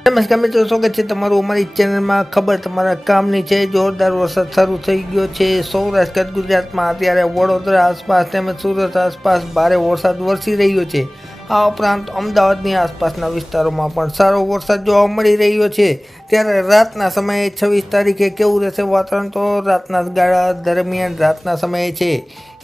નમસ્કાર મિત્રો સ્વાગત છે તમારું અમારી ચેનલમાં. ખબર તમારા કામની છે, જોરદાર વરસાદ શરૂ થઈ ગયો છે. સૌરાષ્ટ્ર ગુજરાતમાં અત્યારે વડોદરા આસપાસ તેમજ સુરત આસપાસ ભારે વરસાદ વરસી રહ્યો છે. આ ઉપરાંત અમદાવાદની આસપાસના વિસ્તારોમાં પણ સારો વરસાદ જોવા મળી રહ્યો છે. ત્યારે રાતના સમયે છવ્વીસ તારીખે કેવું રહેશે વાતાવરણ? તો રાતના ગાળા દરમિયાન રાતના સમયે છે.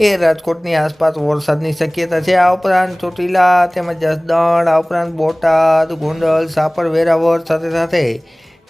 એ રાજકોટની આસપાસ વરસાદની શક્યતા છે. આ ઉપરાંત ચોટીલા તેમજ જસદણ આ ઉપરાંત બોટાદ, ગોંડલ, સાપર, વેરાવળ સાથે સાથે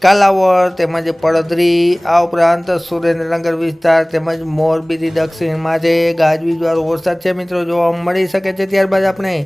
કાલાવડ તેમજ પડદરી, આ ઉપરાંત સુરેન્દ્રનગર વિસ્તાર તેમજ મોરબીથી દક્ષિણમાં છે. ગાજવીજવાળો વરસાદ છે મિત્રો, જોવા મળી શકે છે. ત્યારબાદ આપણે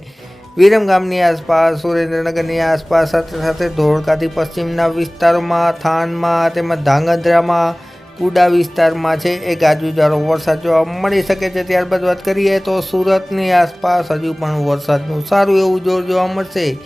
વિરમગામની આસપાસ, સુરેન્દ્રનગરની આસપાસ, સાથે સાથે ધોળકાથી પશ્ચિમના વિસ્તારોમાં, થાનમાં તેમજ ધાંગધ્રામાં, કુડા વિસ્તારમાં છે. એ ગાજવીજવાળો વરસાદ જોવા મળી શકે છે. ત્યારબાદ વાત કરીએ તો સુરતની આસપાસ હજુ પણ વરસાદનું સારું એવું જોર જોવા મળશે.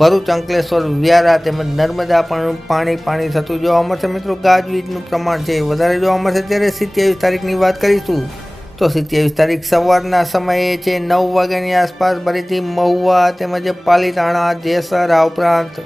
ભરૂચ, અંકલેશ્વર, વ્યારા તેમજ નર્મદા પણ પાણી પાણી થતું જોવા મળશે. મિત્રો, ગાજવીજનું પ્રમાણ છે વધારે જોવા મળશે. ત્યારે સિત્યાવીસ તારીખની વાત કરીશું. તો સિત્યાવીસ તારીખ સવારના સમયે છે, નવ વાગ્યાની આસપાસ ફરીથી મહુવા તેમજ પાલીતાણા, જેસર આ ઉપરાંત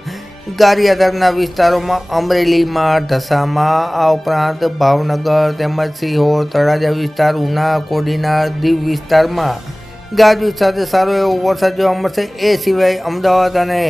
ગારિયાધારના વિસ્તારોમાં અમરેલીમાં ઢસામાં આ ઉપરાંત ભાવનગર તેમજ સિહોર, તળાજા વિસ્તાર, ઉના, કોડીનાર દીવ વિસ્તારમાં ગાજવીજ સાથે સારો એવો વરસાદ જોવા મળશે. એ સિવાય અમદાવાદ અને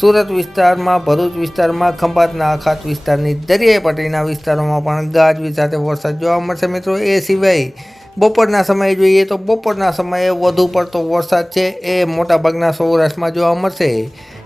સુરત વિસ્તારમાં, ભરૂચ વિસ્તારમાં, ખંભાતના અખાત વિસ્તારની દરિયાઈ પટ્ટીના વિસ્તારોમાં પણ ગાજવીજ સાથે વરસાદ જોવા મળશે મિત્રો. એ સિવાય બપોરના સમયે જોઈએ તો બપોરના સમયે વધુ પડતો વરસાદ છે એ મોટાભાગના સૌરાષ્ટ્રમાં જોવા મળશે.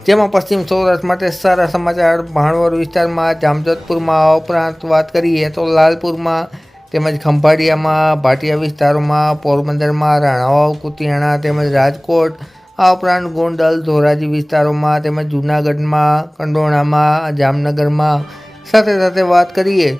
જેમાં પશ્ચિમ સૌરાષ્ટ્ર માટે સારા સમાચાર, ભાણવડ વિસ્તારમાં, જામજોધપુરમાં આ ઉપરાંત વાત કરીએ તો લાલપુરમાં તેમજ ખંભાળિયામાં, ભાટિયા વિસ્તારોમાં, પોરબંદરમાં, રાણાવાવ, કુતિયાણા તેમજ રાજકોટ, આ ઉપરાંત ગોંડલ, ધોરાજી વિસ્તારોમાં તેમજ જૂનાગઢમાં, કંડોણામાં, જામનગરમાં સાથે સાથે વાત કરીએ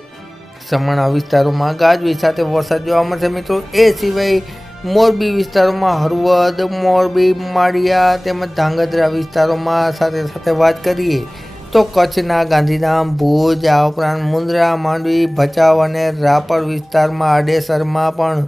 સમાણા વિસ્તારોમાં ગાજવીજ સાથે વરસાદ જોવા મળશે મિત્રો. એ સિવાય મોરબી વિસ્તારોમાં હળવદ, મોરબી, માળિયા તેમજ ધાંગધ્રા વિસ્તારોમાં સાથે સાથે વાત કરીએ તો કચ્છના ગાંધીધામ, ભુજ, આ ઉપરાંત મુન્દ્રા, માંડવી, ભચાઉ અને રાપર વિસ્તારમાં, આડેસરમાં પણ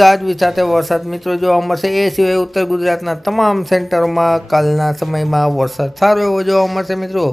ગાજવીજ સાથે વરસાદ મિત્રો જોવા મળશે. એ સિવાય ઉત્તર ગુજરાતના તમામ સેન્ટરોમાં કાલના સમયમાં વરસાદ સારો એવો જોવા મળશે મિત્રો.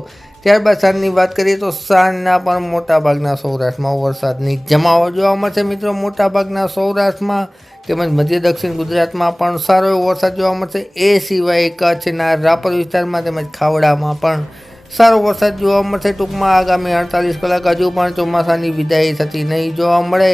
ત્યારબાદ સાંજની વાત કરીએ તો સાંજના પણ મોટાભાગના સૌરાષ્ટ્રમાં વરસાદની જમાવટ જોવા મળશે. મિત્રો, મોટાભાગના સૌરાષ્ટ્રમાં તેમજ મધ્ય દક્ષિણ ગુજરાતમાં પણ સારો એવો વરસાદ જોવા મળશે. એ સિવાય કચ્છના રાપર વિસ્તારમાં તેમજ ખાવડામાં પણ સારો વરસાદ જોવા મળશે. ટૂંકમાં આગામી અડતાલીસ કલાક હજુ પણ ચોમાસાની વિદાય થતી નહીં જોવા મળે.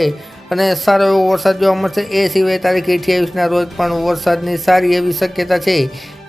અને સારો એવો વરસાદ જોવા મળશે. એ સિવાય તારીખ અઠ્યાવીસના રોજ પણ વરસાદની સારી એવી શક્યતા છે.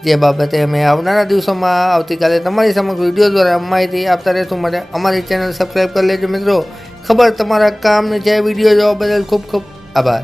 જે બાબતે અમે આવનારા દિવસોમાં આવતીકાલે તમારી સમક્ષ વીડિયો દ્વારા માહિતી આપતા રહેશું. માટે અમારી ચેનલ સબસ્ક્રાઈબ કરી લેજો મિત્રો. ખબર તમારા કામની છે. વીડિયો જોવા બદલ ખૂબ ખૂબ આભાર.